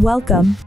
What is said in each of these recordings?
Welcome.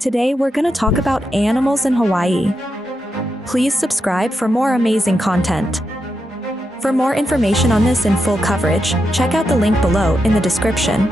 Today we're going to talk about animals in Hawaii. Please subscribe for more amazing content. For more information on this in full coverage, check out the link below in the description.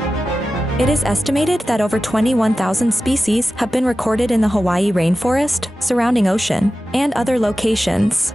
It is estimated that over 21,000 species have been recorded in the Hawaii rainforest, surrounding ocean, and other locations.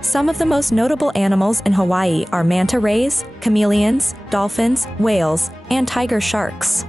Some of the most notable animals in Hawaii are manta rays, chameleons, dolphins, whales, and tiger sharks.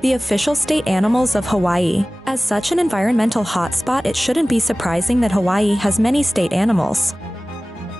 The official state animals of Hawaii. As such an environmental hotspot it shouldn't be surprising that Hawaii has many state animals.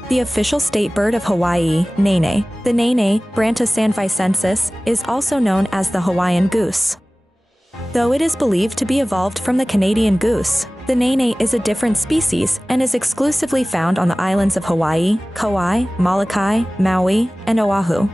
The official state bird of Hawaii, Nene. The Nene, Branta sandvicensis, is also known as the Hawaiian goose. Though it is believed to be evolved from the Canadian goose, the nene is a different species and is exclusively found on the islands of Hawaii, Kauai, Molokai, Maui, and Oahu.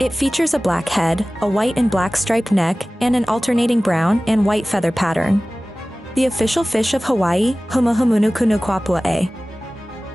It features a black head, a white and black striped neck, and an alternating brown and white feather pattern. The official fish of Hawaii, Humuhumunukunukuapua'a.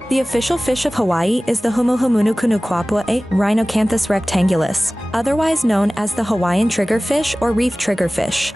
The official fish of Hawaii is the Humuhumunu kunukwapua Rhinecanthus rectangulus, otherwise known as the Hawaiian triggerfish or reef triggerfish.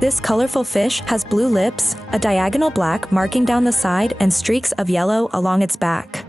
This colorful fish has blue lips, a diagonal black marking down the side and streaks of yellow along its back.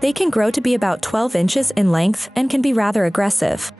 They can grow to be about 12 inches in length and can be rather aggressive.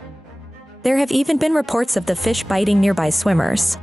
There have even been reports of the fish biting nearby swimmers.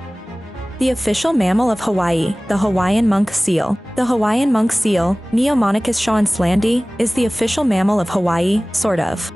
The official mammal of Hawaii, the Hawaiian monk seal. The Hawaiian monk seal, Neomonachus schauinslandi, is the official mammal of Hawaii, sort of.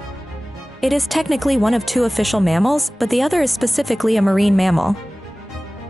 It is technically one of two official mammals, but the other is specifically a marine mammal.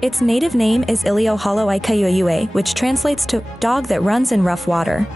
Its native name is Ilioholoikauaua, which translates to dog that runs in rough water.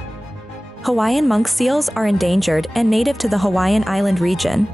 Hawaiian monk seals are endangered and native to the Hawaiian Island region.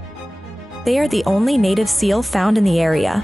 They are the only native seal found in the area.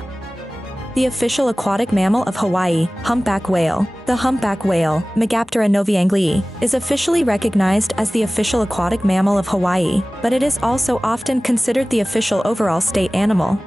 The official aquatic mammal of Hawaii, humpback whale. The humpback whale, Megaptera novaeangliae, is officially recognized as the official aquatic mammal of Hawaii, but it is also often considered the official overall state animal.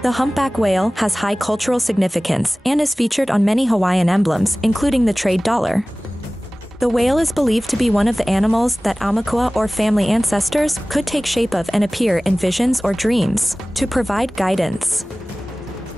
The humpback whale has high cultural significance and is featured on many Hawaiian emblems, including the trade dollar. The whale is believed to be one of the animals that Aumakua or family ancestors could take shape of and appear in visions or dreams to provide guidance.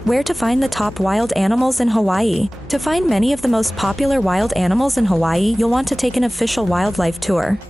Where to find the top wild animals in Hawaii? To find many of the most popular wild animals in Hawaii, you'll want to take an official wildlife tour.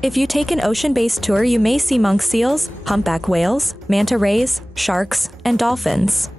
If you take an ocean-based tour you may see monk seals, humpback whales, manta rays, sharks, and dolphins.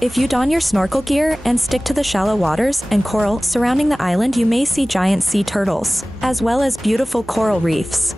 If you don your snorkel gear and stick to the shallow waters and coral surrounding the island you may see giant sea turtles, as well as beautiful coral reefs.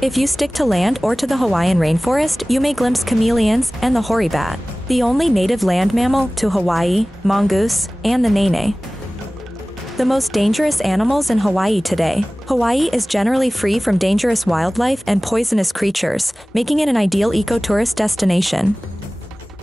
If you stick to land or to the Hawaiian rainforest, you may glimpse chameleons and the hoary bat, the only native land mammal to Hawaii, mongoose, and the nene. The most dangerous animals in Hawaii today. Hawaii is generally free from dangerous wildlife and poisonous creatures, making it an ideal ecotourist destination.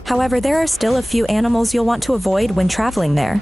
However, there are still a few animals you'll want to avoid when traveling there.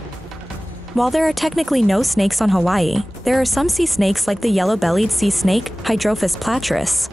While there are technically no snakes on Hawaii, there are some sea snakes like the yellow-bellied sea snake, Hydrophis platurus.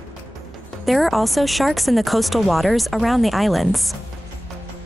There are also sharks in the coastal waters around the islands.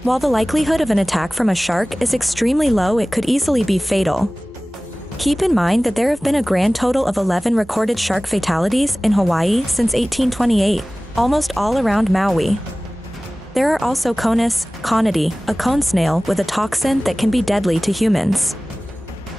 While the likelihood of an attack from a shark is extremely low it could easily be fatal, Keep in mind that there have been a grand total of 11 recorded shark fatalities in Hawaii since 1828, almost all around Maui. There are also conus, Conidae, a cone snail with a toxin that can be deadly to humans.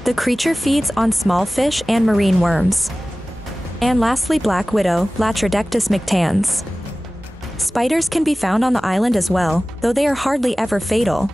The creature feeds on small fish and marine worms. And lastly black widow, Latrodectus mactans. Spiders can be found on the island as well, though they are hardly ever fatal,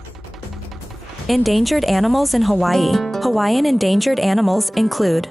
Endangered animals in Hawaii. Hawaiian endangered animals include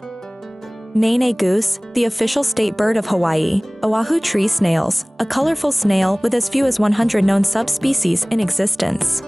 Nene goose, the official state bird of Hawaii, Oahu tree snails, a colorful snail with as few as 100 known subspecies in existence.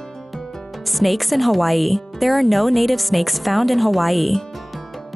Snakes in Hawaii. There are no native snakes found in Hawaii.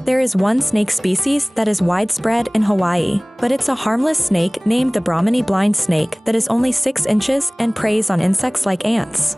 There is one snake species that is widespread in Hawaii, but it's a harmless snake named the Brahminy blind snake that is only 6 inches and preys on insects like ants.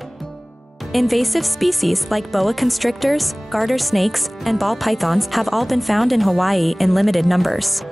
Invasive species like boa constrictors, garter snakes, and ball pythons have all been found in Hawaii in limited numbers.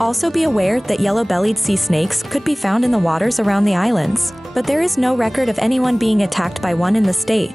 Also be aware that yellow-bellied sea snakes could be found in the waters around the islands, but there is no record of anyone being attacked by one in the state.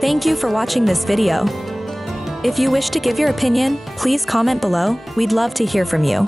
Thank you for watching this video. If you wish to give your opinion, please comment below, we'd love to hear from you.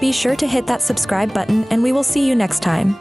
Be sure to hit that subscribe button and we will see you next time.